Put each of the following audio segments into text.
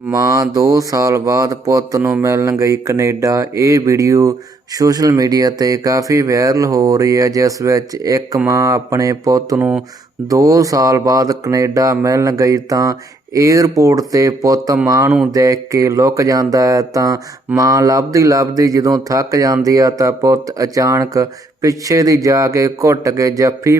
ਮਾਂ ਦੋ ਸਾਲ ਬਾਅਦ ਪੁੱਤ ਨੂੰ ਮਿਲਣ ਗਈ ਕੈਨੇਡਾ। ਇਹ ਵੀਡੀਓ ਸੋਸ਼ਲ ਮੀਡੀਆ ਤੇ ਕਾਫੀ ਵਾਇਰਲ ਹੋ ਰਹੀ ਹੈ, ਜਿਸ ਵਿੱਚ ਇੱਕ ਮਾਂ ਆਪਣੇ ਪੁੱਤ ਨੂੰ 2 ਸਾਲ ਬਾਅਦ ਕੈਨੇਡਾ ਮਿਲਣ ਗਈ ਤਾਂ ਏਅਰਪੋਰਟ ਤੇ ਪੁੱਤ ਮਾਂ ਨੂੰ ਦੇਖ ਕੇ ਲੁਕ ਜਾਂਦਾ ਹੈ ਤਾਂ ਮਾਂ ਲੱਭਦੀ ਲੱਭਦੀ ਜਦੋਂ ਥੱਕ ਜਾਂਦੀ ਆ ਤਾਂ ਪੁੱਤ ਅਚਾਨਕ ਪਿੱਛੇ ਦੀ ਜਾ ਕੇ ਘੁੱਟ ਕੇ ਜੱਫੀ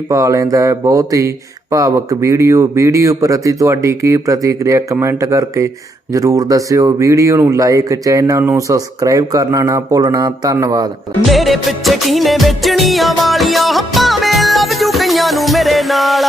ਪਾ ਲੈਂਦਾ ਹੈ। ਬਹੁਤ ਹੀ ਭਾਵਕ ਵੀਡੀਓ। ਵੀਡੀਓ ਪ੍ਰਤੀ ਤੁਹਾਡੀ ਕੀ ਪ੍ਰਤੀਕਿਰਿਆ ਕਮੈਂਟ ਕਰਕੇ ਜਰੂਰ ਦੱਸਿਓ। ਵੀਡੀਓ ਨੂੰ ਲਾਈਕ ਚੈਨਲ ਨੂੰ ਸਬਸਕ੍ਰਾਈਬ ਕਰਨਾ ਨਾ ਭੁੱਲਣਾ। ਧੰਨਵਾਦ। ਮੇਰੇ ਪਿੱਛੇ ਕੀਨੇ ਵੇਚਣੀਆਂ ਵਾਲੀਆਂ, ਭਾਵੇਂ ਲੱਭ ਜੂ ਕਈਆਂ ਨੂੰ ਮੇਰੇ ਨਾਲ।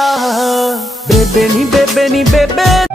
ਬੇਬੇ ਨਹੀਂ ਬੇਬੇ ਨਹੀਂ ਬੇਬੇ